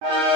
you